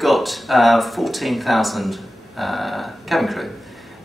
got uh, 14,000 uh, cabin crew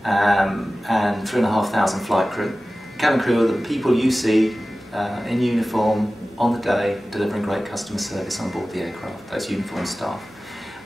um, and 3,500 flight crew. Cabin crew are the people you see uh, in uniform on the day delivering great customer service on board the aircraft, those uniformed staff.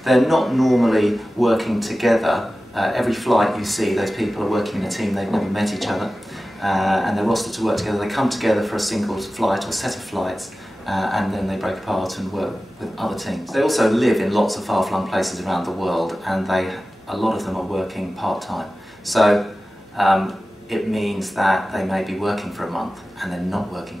They're not normally working together. Uh, every flight you see, those people are working in a team, they've never met each other, uh, and they're rostered to work together. They come together for a single flight or set of flights, uh, and then they break apart and work with other teams. They also live in lots of far-flung places around the world, and they, a lot of them are working part-time. So um, it means that they may be working for a month, and then not working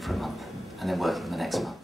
for a month, and then working the next month.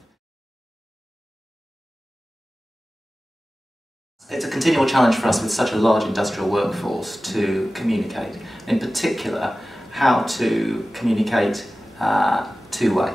It's a continual challenge for us with such a large industrial workforce to communicate. In particular, how to communicate uh, two-way.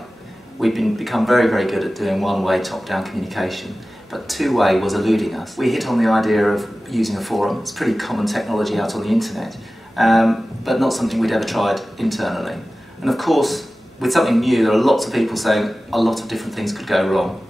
We've been, become very, very good at doing one-way top-down communication, but two-way was eluding us. We hit on the idea of using a forum. It's pretty common technology out on the internet, um, but not something we'd ever tried internally. And of course, with something new, there are lots of people saying a lot of different things could go wrong.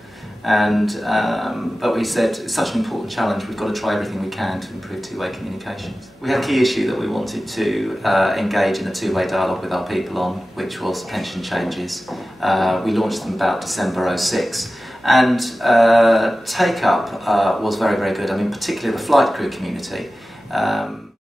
And, um, but we said it's such an important challenge, we've got to try everything we can to improve two-way communications. We had a key issue that we wanted to uh, engage in a two-way dialogue with our people on, which was pension changes. Uh, we launched them about December 06. And uh, take-up uh, was very, very good. I mean, particularly the flight crew community. Um,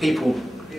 people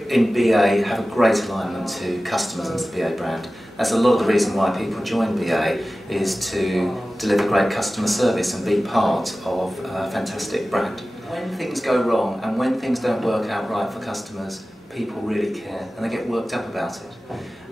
in BA have a great alignment to customers and to the BA brand. That's a lot of the reason why people join BA is to deliver great customer service and be part of a fantastic brand. When things go wrong and when things don't work out right for customers, people really care and they get worked up about it.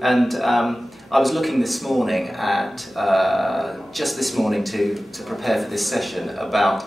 And um, I was looking this morning at, uh, just this morning to, to prepare for this session about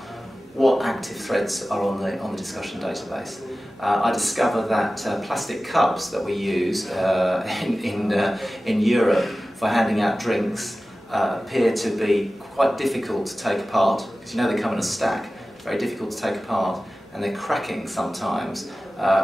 what active threads are on the, on the discussion database. Uh, I discovered that uh, plastic cups that we use uh, in, in, uh, in Europe for handing out drinks uh, appear to be quite difficult to take apart because you know they come in a stack, very difficult to take apart and they're cracking sometimes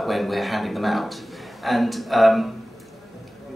when we're handing them out. And um,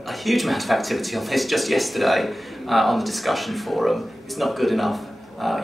a huge amount of activity on this just yesterday on the discussion forum. It's not good enough.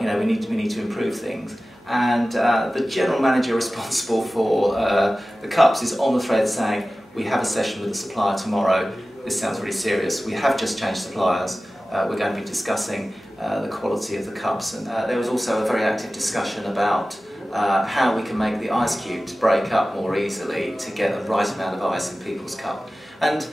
you know, we need, to, we need to improve things and uh, the general manager responsible for uh, the cups is on the thread saying we have a session with the supplier tomorrow. This sounds really serious. We have just changed suppliers. Uh, we're going to be discussing uh, the quality of the cups. And uh, there was also a very active discussion about uh, how we can make the ice cubes break up more easily to get the right amount of ice in people's cup. And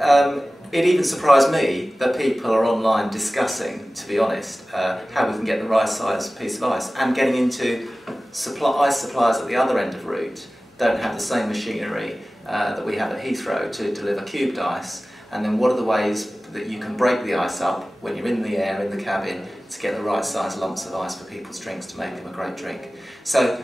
um, it even surprised me that people are online discussing, to be honest, uh, how we can get the right size piece of ice and getting into supply, ice suppliers at the other end of route don't have the same machinery uh, that we have at Heathrow to deliver cubed ice and then what are the ways that you can break the ice up when you're in the air, in the cabin, to get the right size lumps of ice for people's drinks to make them a great drink. So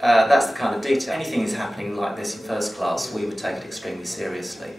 uh, that's the kind of detail. Anything is happening like this in first class, we would take it extremely seriously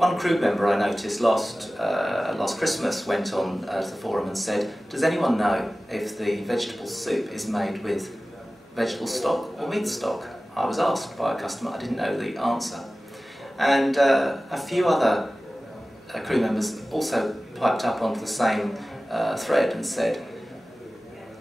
one crew member I noticed last, uh, last Christmas went on uh, the forum and said, does anyone know if the vegetable soup is made with vegetable stock or meat stock? I was asked by a customer, I didn't know the answer. And uh, a few other uh, crew members also piped up onto the same uh, thread and said,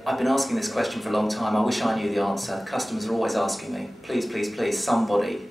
I've been asking this question for a long time, I wish I knew the answer. Customers are always asking me, please, please, please, somebody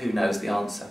who knows the answer.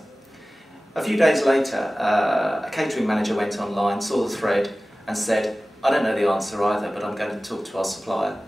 A few days later, uh, a catering manager went online, saw the thread and said, I don't know the answer either, but I'm going to talk to our supplier.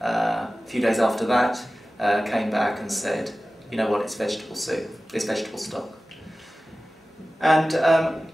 Uh, a few days after that, uh, came back and said, you know what, it's vegetable soup, it's vegetable stock. And um,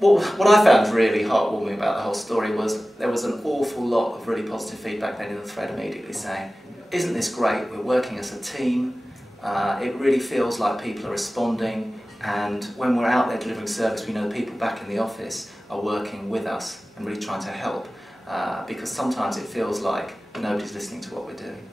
what, what I found really heartwarming about the whole story was there was an awful lot of really positive feedback then in the thread immediately saying, isn't this great, we're working as a team, uh, it really feels like people are responding, and when we're out there delivering service, we know the people back in the office are working with us and really trying to help uh, because sometimes it feels like nobody's listening to what we're doing.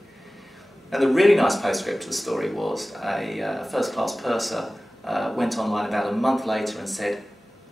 And the really nice postscript to the story was a uh, first-class purser uh, went online about a month later and said,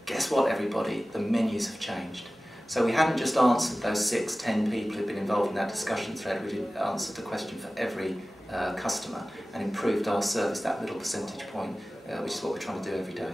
guess what everybody, the menus have changed. So we hadn't just answered those six, ten people who'd been involved in that discussion thread, we'd answered the question for every uh, customer and improved our service that little percentage point uh, which is what we're trying to do every day.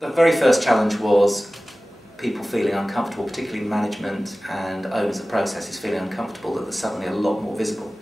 The very first challenge was people feeling uncomfortable, particularly management and owners of processes feeling uncomfortable that they're suddenly a lot more visible.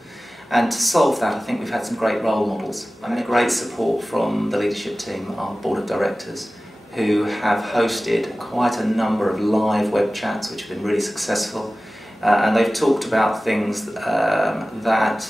And to solve that, I think we've had some great role models. I mean, great support from the leadership team, our board of directors, who have hosted quite a number of live web chats which have been really successful. Uh, and they've talked about things um, that,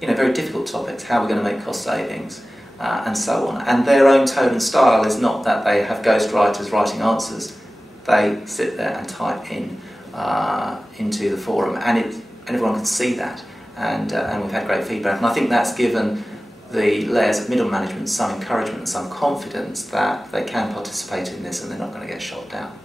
you know, very difficult topics, how we're going to make cost savings, uh, and so on. And their own tone and style is not that they have ghostwriters writing answers. They sit there and type in uh, into the forum, and, it, everyone can see that. And, uh, and we've had great feedback. And I think that's given the layers of middle management some encouragement and some confidence that they can participate in this and they're not going to get shot down.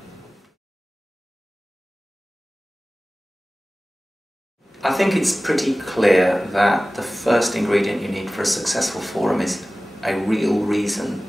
I think it's pretty clear that the first ingredient you need for a successful forum is a real reason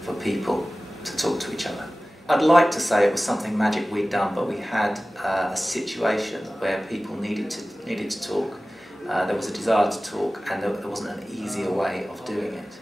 for people to talk to each other. I'd like to say it was something magic we'd done, but we had uh, a situation where people needed to, needed to talk uh, there was a desire to talk and there, there, wasn't an easier way of doing it.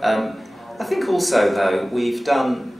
Um, I think also though we've done,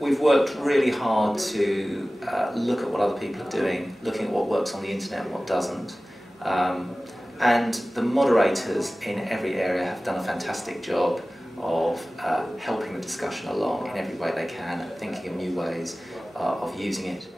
we've worked really hard to uh, look at what other people are doing, looking at what works on the internet and what doesn't. Um, and the moderators in every area have done a fantastic job of uh, helping the discussion along in every way they can, thinking of new ways uh, of using it.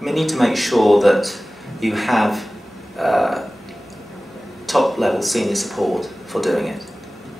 We need to make sure that you have uh, top level senior support for doing it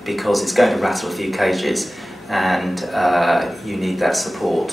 because it's going to rattle a few cages and uh, you need that support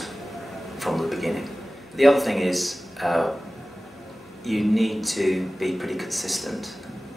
from the beginning. The other thing is uh, you need to be pretty consistent.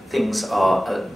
Things are uh,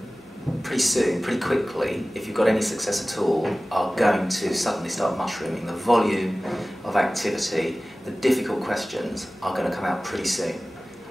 pretty soon, pretty quickly, if you've got any success at all, are going to suddenly start mushrooming. The volume of activity, the difficult questions are going to come out pretty soon.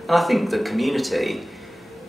And I think the community,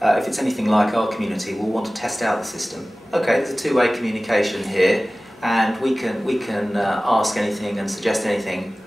uh, if it's anything like our community, we'll want to test out the system. Okay, there's a two-way communication here, and we can, we can uh, ask anything and suggest anything.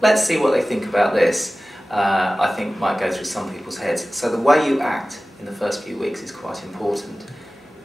Let's see what they think about this. Uh, I think might go through some people's heads. So the way you act in the first few weeks is quite important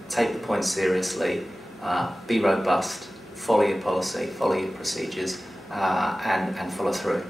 take the point seriously, uh, be robust, follow your policy, follow your procedures, uh, and, and follow through.